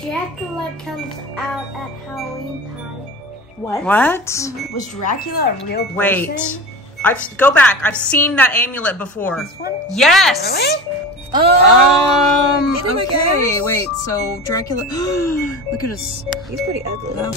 Dracula comes out at Halloween time. What? What? Was Dracula a real person? Wait. I've go back. I've seen that amulet before. This one? Yes. Um. Either way Okay. Wait. So Dracula. Look at us. He's pretty ugly. Oh.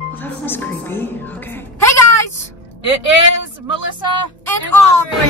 Well, that was creepy. Okay. Hey guys! It is Melissa And Aubrey.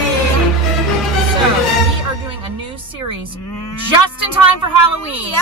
So we are doing a new series mm. just in time for Halloween. Yep.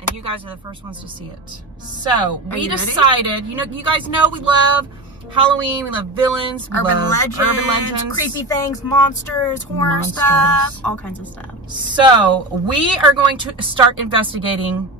And you guys are the first ones to see it. So we you ready? decided, you know, you guys know we love Halloween, we love villains, Urban love legends, urban legends, creepy things, monsters, horror Monsters. stuff, all kinds of stuff. So we are going to start investigating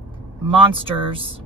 monsters.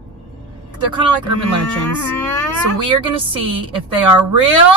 They're kind of like urban legends. So mm-hmm. we are going to see if they are real,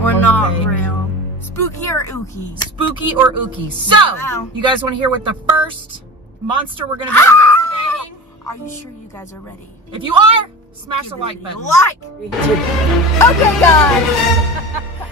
Or Or not real. Spooky or ooky. spooky, or ooky. So Wow. you guys want to hear what the first monster we're going to be Ah! investigating? Are you sure you guys are ready? If you are, smash the like button. Like. Okay, guys.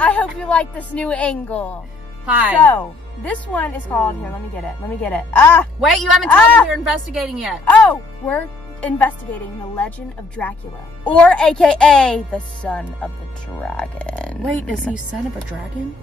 I hope you like this new angle. Hi. So, this one is called, here, let me get it. Let me get it. Ah, Wait, you haven't told Ah! me you're investigating yet. oh, we're investigating the legend of Dracula, or AKA the son of the dragon. Wait, is he son of a dragon?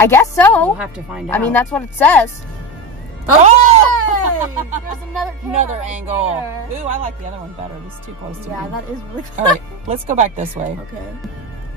I guess so. We'll have to find out. I mean, that's what it says. Oh! There's another camera Another right angle. there. Ooh, I like the other one better. This is too close to Yeah, me. that is really close. All right, let's go back this way. Okay.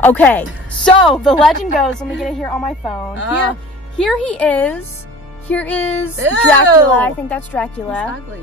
Okay, so the legend goes, let me get it here on my phone. Ah. Here, here he is. Here is Ew. Dracula. I think that's Dracula. ugly.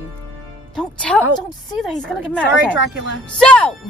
Don't tell, Oh. don't see that. He's gonna get mad. Sorry, Okay. Dracula. So,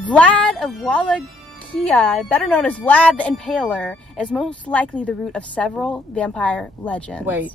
Vlad of Wallachia, better known as Vlad the Impaler, is most likely the root of several vampire legends. Wait,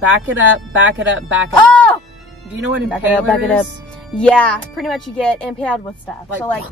back it up, back it up, back it up. Oh! Do you know what Back it up, back impaler it up. is? Yeah, pretty much you get impaled with stuff. Like- so like,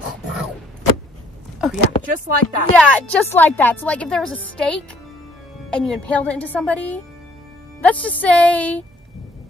oh Yeah, just like that. yeah, just like that. So like if there was a stake and you impaled it into somebody, let's just say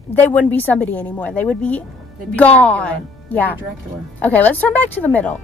they wouldn't be somebody anymore. They would be be gone. Dracula. Yeah. Dracula. Okay, let's turn back to the middle.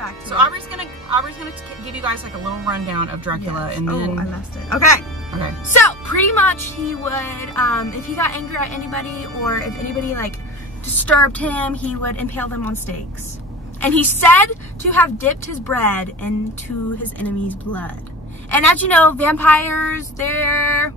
Back to So it. Aubrey's gonna Aubrey's gonna give you guys like a little rundown of Dracula, and then. oh, I messed it. Okay. okay. So pretty much he would, um, if he got angry at anybody or if anybody like disturbed him, he would impale them on stakes. And he's said to have dipped his bread into his enemy's blood. And as you know, vampires, they're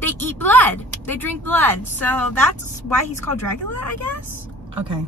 they eat blood. They drink blood. So that's why he's called Dracula, I guess. Okay.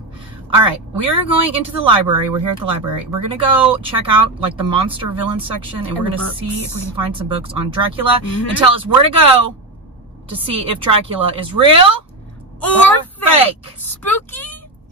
All right. We're going into the library. We're here at the library. We're gonna go check out like the monster villain section, and, we're gonna books. see if we can find some books on Dracula and mm-hmm. tell us where to go to see if Dracula is real or, fake. Spooky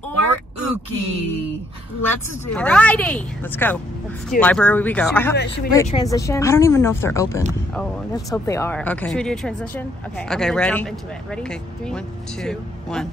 or, Or ooky. Let's do it. Alrighty. Let's go. Let's do it. Library we go. Should I, we, do, it? Should we do wait, a transition? I don't even know if they're open. Oh, let's hope they are. Okay. Should we do a transition? Okay. I'm Okay, ready? Jump into it. Ready? Okay. Three, One, two, two. one.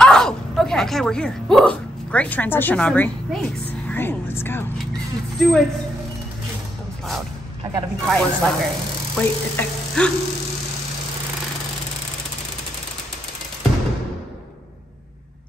Oh. Okay. Okay, we're here. Whew. Great transition, took some- Aubrey. Thanks. All right, let's go. Let's do it. That was loud. I gotta be quiet in the library. Wait. it- it-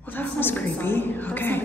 well, that was creepy. Okay.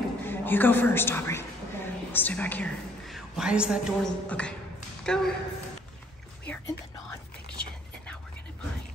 You go first, Aubrey. We'll stay back here. Why is that door? Okay. Go. We are in the nonfiction, and now we're gonna find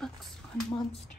books on monsters.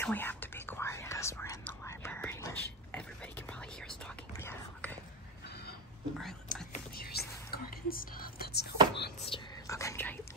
And we have to be quiet because we're in the library. Pretty much everybody can probably hear us talking right now. Okay. All right. I, Here's the garden stuff. That's no monster. okay.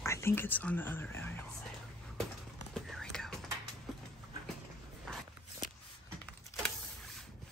I think it's on the other aisle. Here we go.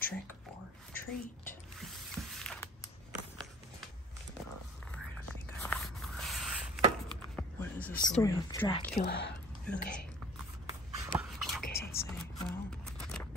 Trick or treat. I think I. What is the story, of Dracula. Okay. Okay. What's it say? Well,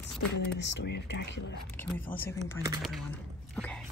It's literally the story of Dracula. can we? Let's see if we can find another one. Okay.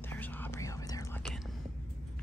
There's Aubrey over there looking.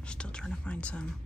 Still trying to find some.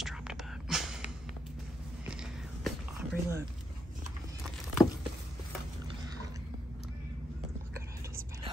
Aubrey just dropped a book. Aubrey, look. Look what I just put. No,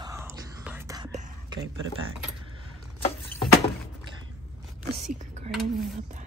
put that back. Okay, put it back. The secret garden. I love that.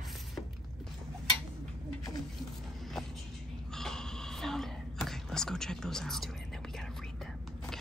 Found it. Okay, let's go check those out. Let's do it, and then we gotta read them. Okay.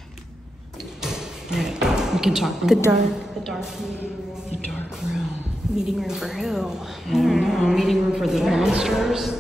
All right, we can talk. The dark. The dark room. Meeting room for who? I don't know. Meeting room for the monsters.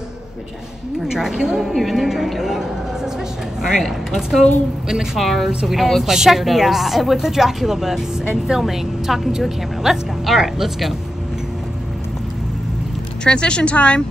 For Dracula? You in there, Dracula? Suspicious. All right, let's go in the car so we don't look like check, weirdos. yeah, and with the Dracula books and filming, talking to a camera. Let's go. All right, let's go. Transition time.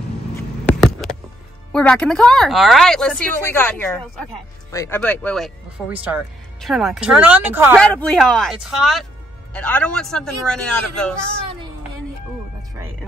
We're back in the car. All right, let's see what we got here. skills. Okay. Wait, uh, wait, wait, wait. Before we start, Turn on. Turn on the car. Incredibly hot. it's hot, and I don't want something running out of those. Right.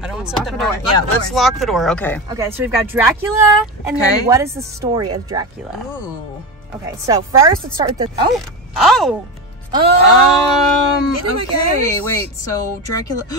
I don't want something lock the door. running. Lock Yeah, let's lock the door. Okay. Okay, so we've got Dracula, and Okay. then what is the story of Dracula? Ooh. Okay, so first let's start with the. Oh, oh. Um. I Okay. Wait. So Dracula.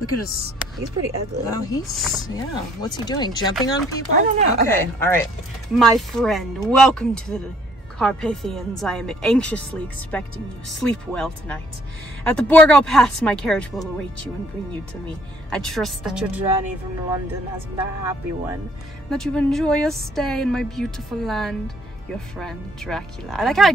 Look at us. He's pretty ugly. Oh, he's yeah. What's he doing? Jumping on people? I don't know. Okay. Okay. All right. My friend, welcome to the Carpathians. I am anxiously expecting you. Sleep well tonight. At the Borgo Pass, my carriage will await you and bring you to me. I trust that your journey from London has been a happy one, and that you enjoy your stay in my beautiful land. Your friend Dracula. I like how I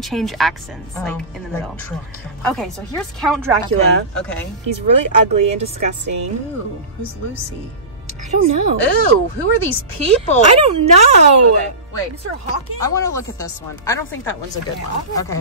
change accents, oh, like in the middle. Okay, so here's Count Dracula. Okay. He's really ugly and disgusting. Ooh, who's Lucy? I don't know. Ooh, who are these people? I don't know. Okay, wait. Mr. Hawkins. I want to look at this one. I don't think that one's a good one. Okay.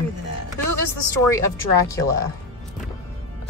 Who is the story of Dracula?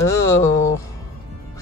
Ooh.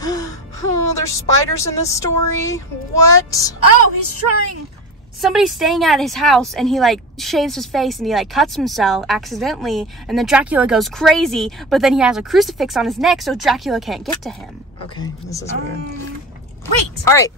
Oh, there's spiders in this story. What? Oh, he's trying. Somebody's staying at his house and he like shaves his face and he like cuts himself accidentally and then Dracula goes crazy, but then he has a crucifix on his neck so Dracula can't get to him. Okay, this is weird. Um, wait. All right.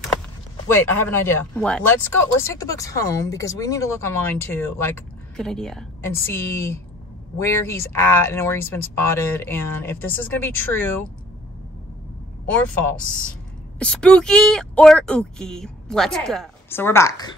Wait, I have an idea. What? Let's go. Let's take the books home because we need to look online too, like, Good idea. and see where he's at and where he's been spotted, and if this is gonna be true or false. Spooky or ooky? Let's go. So we're back,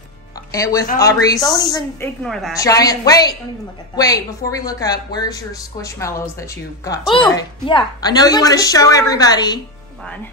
and with Aubrey's Um, Don't even ignore that. giant. Don't even- wait, Don't even look at that. wait. Before we look up, where's your squishmallows that you got Ooh, today? yeah. I know We you want to show store. everybody. Come on.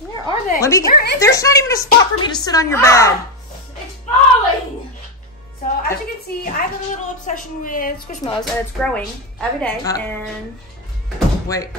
Where are they? Let me. Where is There's it? not even a spot for me to sit on your Ah! bed. It's falling. So as you can see, I have a little obsession with squishmallows, and it's growing every day. Uh. and Wait,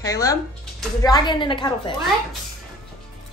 Caleb. there's a dragon and a cuttlefish. What is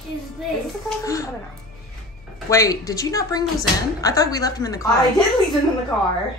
Is this? this a cuttlefish? I don't know. Wait, did you not bring those in? I thought we left them in the car. I did leave them in the car.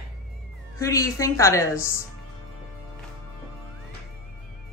Who do you think that is?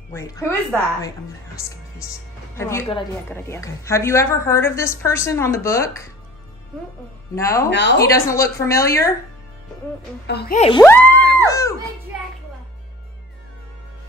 Wait, Who is that? wait. I'm gonna ask him if he's. Oh, Have you good idea. Good idea. okay. Have you ever heard of this person on the book? No. No? He doesn't look familiar. Okay. Woo! Woo!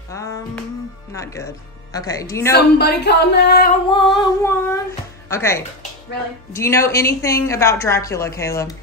Um, not good. Okay. Do you know? Somebody call 911. okay. Really? Do you know anything about Dracula, Caleb?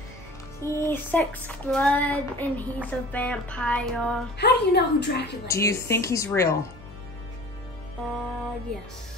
He sucks blood and he's a vampire. How do you know who Dracula is Do you think he's real? Uh, yes.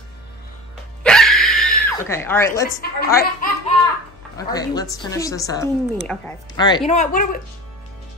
Okay. All right. Let's. All right. Okay. Let's finish this up. me? Okay. All right. You know what? What are we?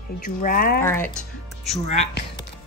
Hey, Drac. All right. Drac.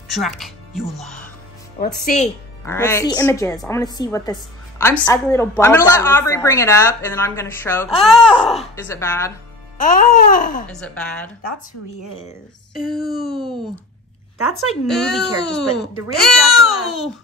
Dracula. Let's see. All right. Let's see images. I'm gonna see what this I'm. ugly little ball. I'm gonna let Aubrey bring it up, and then I'm gonna show. It's- Is it bad? Ah! Is it bad? That's who he is. Ooh. That's like movie characters, but the real Ew. Dracula.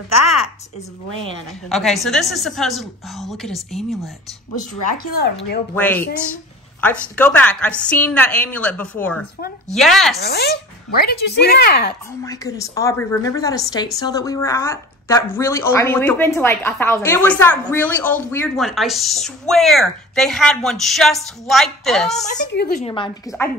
But that is Lan. I think. Okay, so this is supposed. to. Oh, look at his amulet. Was Dracula a real person? Wait. I've go back. I've seen that amulet before. This one? Yes. Where did you see Where- that? Oh my goodness, Aubrey! Remember that estate sale that we were at? That really old I mean, with we've the. been to like a thousand. it was that almost. really old weird one. I swear they had one just like this. Um, I think you're losing your mind because I do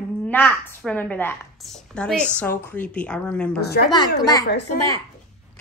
not remember that. that is Wait. so creepy. I remember. Dracula back, a go back, person? go back.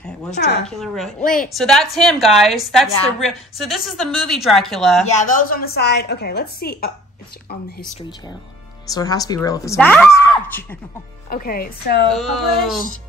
Okay, was Dracula really? Wait. So that's him, guys. That's the real. So this is the movie Dracula. Yeah, those on the side. Okay, let's see. Oh, it's on the History Channel. So it has to be real if it's That- on the History Channel. Okay, so Oh. published.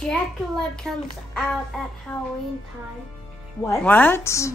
Dracula comes out at Halloween time. What? What?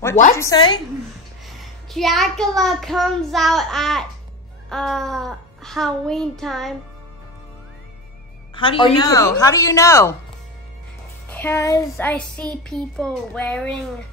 What, What? did you say? Dracula comes out at uh Halloween time How do you Are know? kidding me? How do you know? Because I see people wearing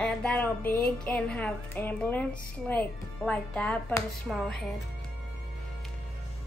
uh, that are big and have ambulance like like that, but a small head.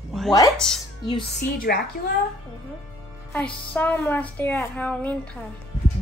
What? You see Dracula? Mhm. I saw him last year at Halloween time.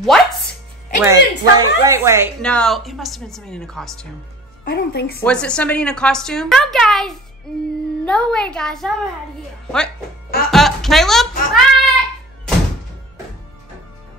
What? And Wait, didn't tell wait, us? wait, wait. No, it must have been somebody in a costume. I don't think so. Was it somebody in a costume? No, guys. No way, guys. I'm out of here. What? Uh, uh Caleb? Bye.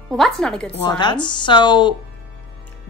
Well, that's not a good Well, sign. that's so.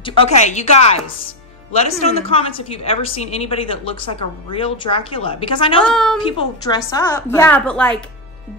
do- Okay, you guys, let us know in the comments if you've ever seen anybody that looks like a real Dracula. Because I know Um, people dress up. But Yeah, but like,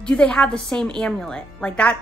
do they have the same amulet? Like that?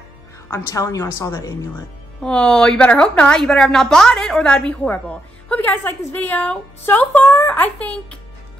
I'm telling you, I saw that amulet. Oh, you better hope not. You better have not bought it, or that'd be horrible. Hope you guys like this video. So far, I think.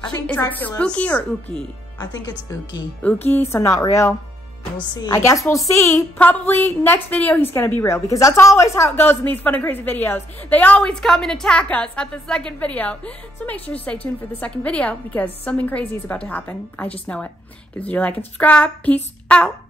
I think Dracula's- spooky or ooky? I think it's Ookie. Ooky, so not real. We'll see. I guess we'll see. Probably next video he's gonna be real because that's always how it goes in these fun and crazy videos. They always come and attack us at the second video. So make sure to stay tuned for the second video because something crazy is about to happen. I just know it. Give video a like and subscribe. Peace out.